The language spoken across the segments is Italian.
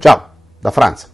Ciao, da Franza.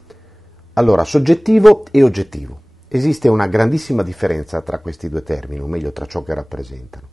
Allora, soggettivo e oggettivo. Esiste una grandissima differenza tra questi due termini, o meglio tra ciò che rappresentano.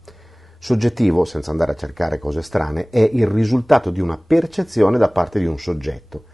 Soggettivo, senza andare a cercare cose strane, è il risultato di una percezione da parte di un soggetto,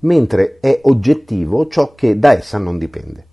mentre è oggettivo ciò che da essa non dipende.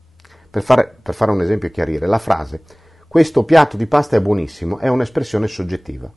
Per fare, per fare un esempio e chiarire, la frase questo piatto di pasta è buonissimo è un'espressione soggettiva.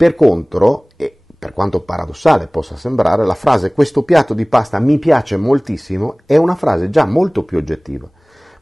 Per contro, e per quanto paradossale possa sembrare, la frase questo piatto di pasta mi piace moltissimo è una frase già molto più oggettiva,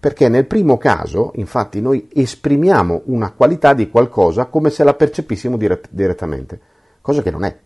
perché nel primo caso, infatti, noi esprimiamo una qualità di qualcosa come se la percepissimo dirett- direttamente, cosa che non è.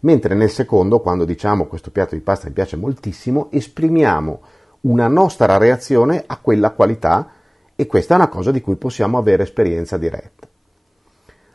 Mentre nel secondo, quando diciamo questo piatto di pasta mi piace moltissimo, esprimiamo una nostra reazione a quella qualità e questa è una cosa di cui possiamo avere esperienza diretta.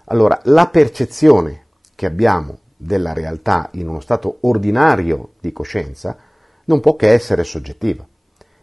Allora, la percezione che abbiamo della realtà in uno stato ordinario di coscienza non può che essere soggettiva.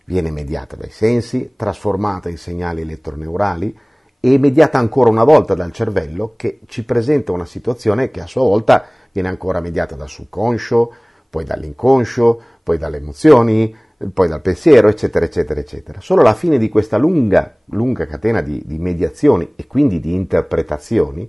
Viene mediata dai sensi, trasformata in segnali elettroneurali e mediata ancora una volta dal cervello che ci presenta una situazione che a sua volta viene ancora mediata dal subconscio, poi dall'inconscio, poi dalle emozioni, poi dal pensiero, eccetera, eccetera, eccetera. Solo alla fine di questa lunga, lunga catena di, di mediazioni e quindi di interpretazioni,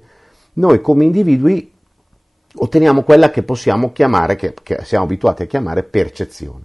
noi come individui otteniamo quella che possiamo chiamare, che, che siamo abituati a chiamare percezione.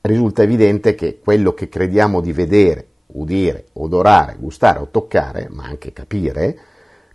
Risulta evidente che quello che crediamo di vedere, udire, odorare, gustare o toccare, ma anche capire,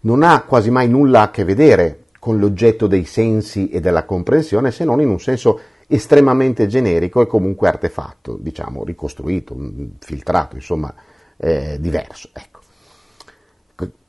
non ha quasi mai nulla a che vedere con l'oggetto dei sensi e della comprensione, se non in un senso estremamente generico e comunque artefatto, diciamo, ricostruito, filtrato, insomma, eh, diverso. Ecco.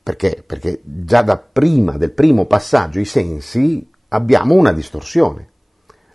Perché? Perché già da prima del primo passaggio i sensi abbiamo una distorsione.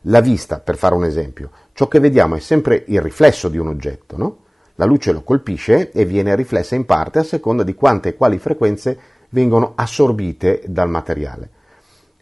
La vista, per fare un esempio, ciò che vediamo è sempre il riflesso di un oggetto, no? La luce lo colpisce e viene riflessa in parte a seconda di quante e quali frequenze vengono assorbite dal materiale.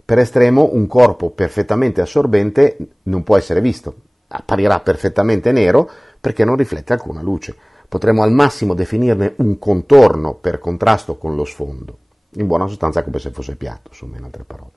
Per estremo, un corpo perfettamente assorbente non può essere visto, apparirà perfettamente nero perché non riflette alcuna luce potremmo al massimo definirne un contorno per contrasto con lo sfondo. In buona sostanza come se fosse piatto, insomma, in altre parole.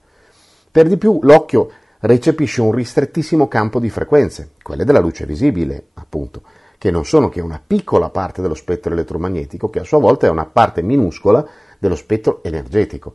Per di più, l'occhio recepisce un ristrettissimo campo di frequenze, quelle della luce visibile, appunto, che non sono che una piccola parte dello spettro elettromagnetico, che a sua volta è una parte minuscola dello spettro energetico.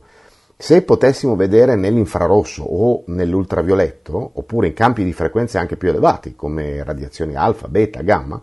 Se potessimo vedere nell'infrarosso o nell'ultravioletto, oppure in campi di frequenze anche più elevati, come radiazioni alfa, beta, gamma,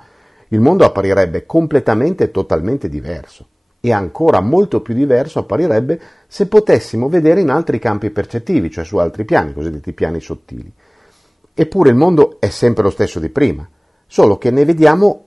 il mondo apparirebbe completamente e totalmente diverso. E ancora molto più diverso apparirebbe se potessimo vedere in altri campi percettivi, cioè su altri piani, cosiddetti piani sottili. Eppure il mondo è sempre lo stesso di prima, solo che ne vediamo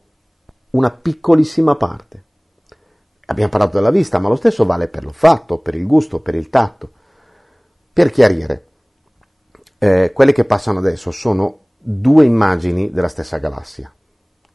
una piccolissima parte. Abbiamo parlato della vista, ma lo stesso vale per l'olfatto, per il gusto, per il tatto. Per chiarire, eh, quelle che passano adesso sono due immagini della stessa galassia.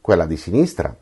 Quella di sinistra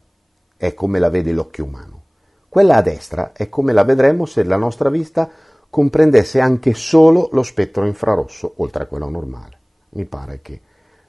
è come la vede l'occhio umano. Quella a destra è come la vedremo se la nostra vista comprendesse anche solo lo spettro infrarosso, oltre a quello normale. Mi pare che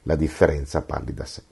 la differenza parli da sé.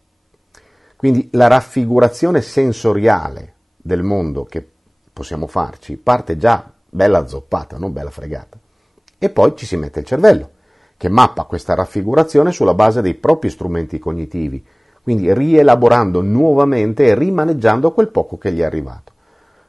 Quindi la raffigurazione sensoriale del mondo che possiamo farci parte già bella zoppata, non bella fregata. E poi ci si mette il cervello, che mappa questa raffigurazione sulla base dei propri strumenti cognitivi, quindi rielaborando nuovamente e rimaneggiando quel poco che gli è arrivato.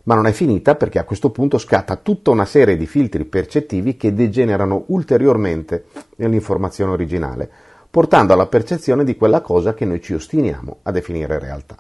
Ma non è finita perché a questo punto scatta tutta una serie di filtri percettivi che degenerano ulteriormente nell'informazione originale, portando alla percezione di quella cosa che noi ci ostiniamo a definire realtà.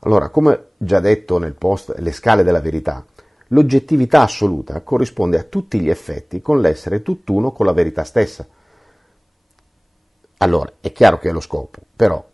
Allora, come già detto nel post Le scale della verità, l'oggettività assoluta corrisponde a tutti gli effetti con l'essere tutt'uno con la verità stessa, allora, è chiaro che è lo scopo, però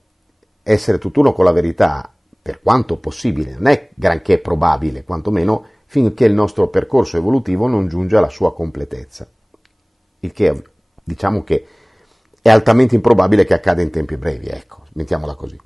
essere tutt'uno con la verità, per quanto possibile, non è granché probabile, quantomeno finché il nostro percorso evolutivo non giunge alla sua completezza. Il che diciamo che è altamente improbabile che accada in tempi brevi, ecco, mettiamola così.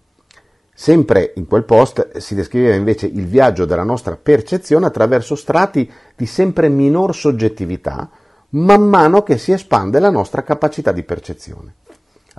Sempre in quel post si descriveva invece il viaggio della nostra percezione attraverso strati di sempre minor soggettività, man mano che si espande la nostra capacità di percezione.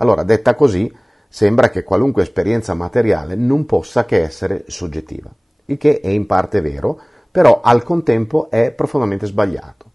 Allora, detta così, sembra che qualunque esperienza materiale non possa che essere soggettiva, il che è in parte vero, però al contempo è profondamente sbagliato.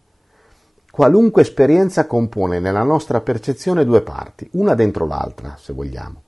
qualunque esperienza compone nella nostra percezione due parti, una dentro l'altra, se vogliamo.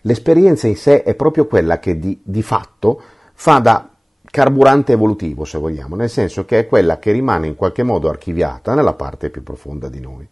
L'esperienza in sé è proprio quella che di, di fatto fa da carburante evolutivo, se vogliamo, nel senso che è quella che rimane in qualche modo archiviata nella parte più profonda di noi.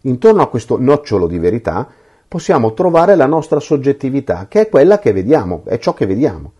Intorno a questo nocciolo di verità possiamo trovare la nostra soggettività, che è quella che vediamo, è ciò che vediamo.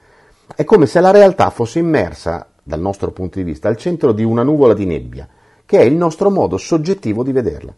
È come se la realtà fosse immersa, dal nostro punto di vista, al centro di una nuvola di nebbia, che è il nostro modo soggettivo di vederla.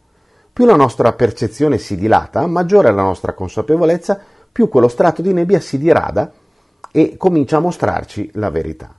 Più la nostra percezione si dilata, maggiore è la nostra consapevolezza, più quello strato di nebbia si dirada e comincia a mostrarci la verità.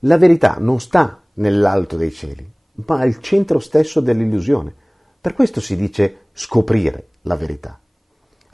La verità non sta nell'alto dei cieli, ma al centro stesso dell'illusione. Per questo si dice scoprire la verità.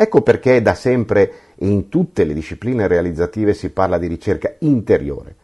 Ecco perché da sempre e in tutte le discipline realizzative si parla di ricerca interiore.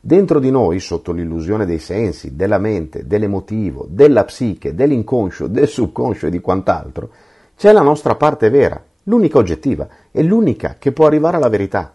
Dentro di noi, sotto l'illusione dei sensi, della mente, dell'emotivo, della psiche, dell'inconscio, del subconscio e di quant'altro, c'è la nostra parte vera, l'unica oggettiva, e l'unica che può arrivare alla verità.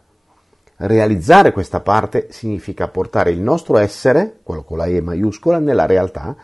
Realizzare questa parte significa portare il nostro essere, quello con la E maiuscola, nella realtà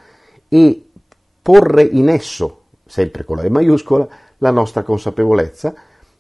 e porre in esso, sempre con la E maiuscola, la nostra consapevolezza,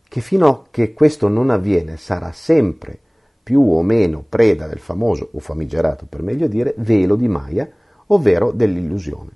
che fino a che questo non avviene sarà sempre più o meno preda del famoso, o famigerato per meglio dire, velo di Maya, ovvero dell'illusione.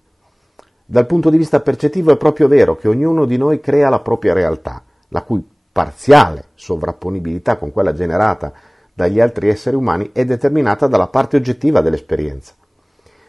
Dal punto di vista percettivo è proprio vero che ognuno di noi crea la propria realtà, la cui parziale sovrapponibilità con quella generata dagli altri esseri umani è determinata dalla parte oggettiva dell'esperienza.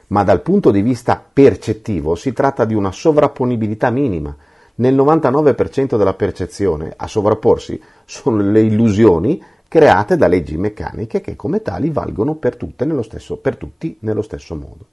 Ma dal punto di vista percettivo si tratta di una sovrapponibilità minima, nel 99% della percezione a sovrapporsi sono le illusioni create da leggi meccaniche che come tali valgono per, stesso, per tutti nello stesso modo.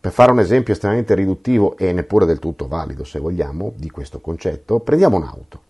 Per fare un esempio estremamente riduttivo e neppure del tutto valido, se vogliamo, di questo concetto, prendiamo un'auto.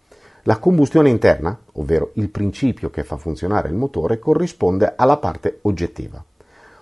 La combustione interna, ovvero il principio che fa funzionare il motore, corrisponde alla parte oggettiva.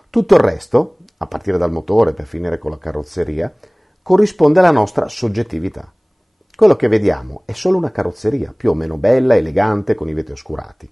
Tutto il resto, a partire dal motore per finire con la carrozzeria, corrisponde alla nostra soggettività. Quello che vediamo è solo una carrozzeria, più o meno bella, elegante, con i vetri oscurati.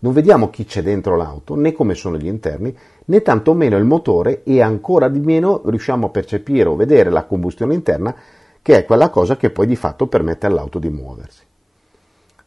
Non vediamo chi c'è dentro l'auto, né come sono gli interni, né tantomeno il motore e ancora di meno riusciamo a percepire o vedere la combustione interna, che è quella cosa che poi di fatto permette all'auto di muoversi.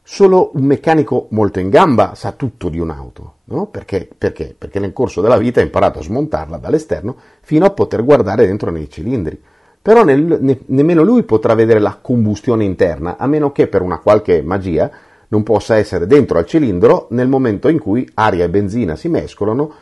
Solo un meccanico molto in gamba sa tutto di un'auto, no? Perché? Perché? Perché nel corso della vita ha imparato a smontarla dall'esterno fino a poter guardare dentro nei cilindri però nel, ne, nemmeno lui potrà vedere la combustione interna, a meno che per una qualche magia non possa essere dentro al cilindro nel momento in cui aria e benzina si mescolano,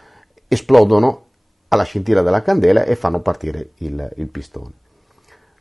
esplodono alla scintilla della candela e fanno partire il, il pistone.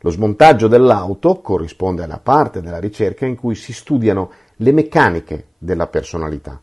Lo smontaggio dell'auto corrisponde alla parte della ricerca in cui si studiano le meccaniche della personalità.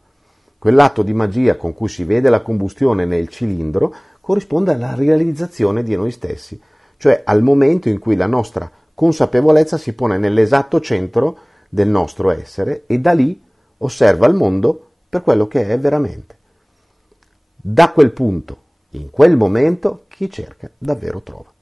Quell'atto di magia con cui si vede la combustione nel cilindro corrisponde alla realizzazione di noi stessi, cioè al momento in cui la nostra consapevolezza si pone nell'esatto centro del nostro essere e da lì osserva il mondo per quello che è veramente. Da quel punto, in quel momento, chi cerca davvero trova.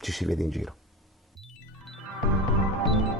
Ci si vede in giro.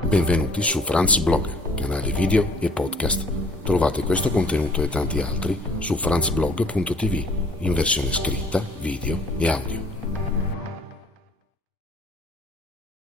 Benvenuti su Franz Blog, canale video e podcast. Trovate questo contenuto e tanti altri su franzblog.tv in versione scritta, video e audio